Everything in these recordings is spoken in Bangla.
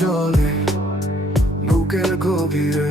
জলে, বুকের গভীরে।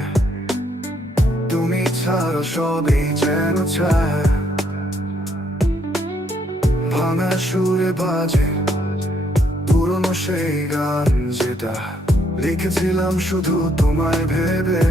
তুমি সবই যেন ভাঙা সুরে বাজে, পুরনো সেই গান যেটা লিখেছিলাম শুধু তোমায় ভেবে।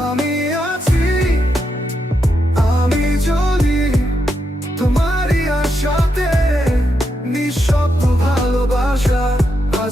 আমি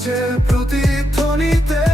আছে প্রতিধ্বনিতে।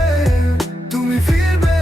তুমি ফিরবে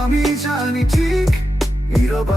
আমি জানি ঠিক। নীরব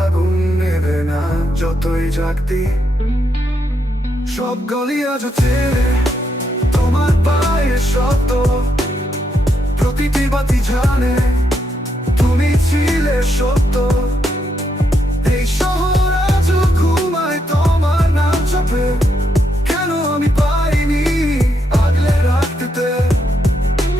নেবে না যতই জাগতি। সব গলি আজ ছেড়ে তোমার পায়ের শব্দ। প্রতিটি বাতি জানে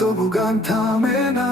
তবু গান থামে না।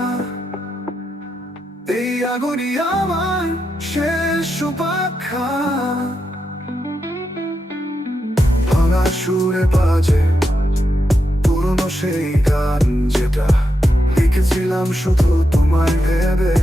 এই আগুনি আমার শেষ উপাখ্যা ভাঙা সুরে বাজে, পুরনো সেই গান যেটা। লিখেছিলাম শুধু তোমায় ভেবে।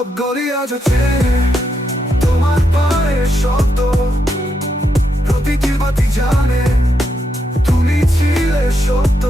সব আজ ছেড়ে তোমার পায়ের শব্দ প্রতিটি বাতি জানে। তুমি ছিলে সত্য।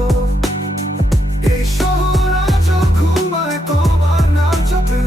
এই শহর আজ ঘুমায় তোমার নাম চাপে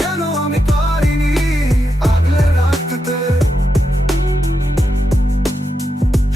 কেন আমি পারিনি আগলে রাখতে?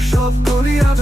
সব গলি আজ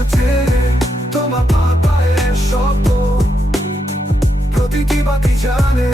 তোমার পা পায়ের শব্দ প্রতিটি বাতি জানে।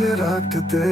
আগলে রাখতে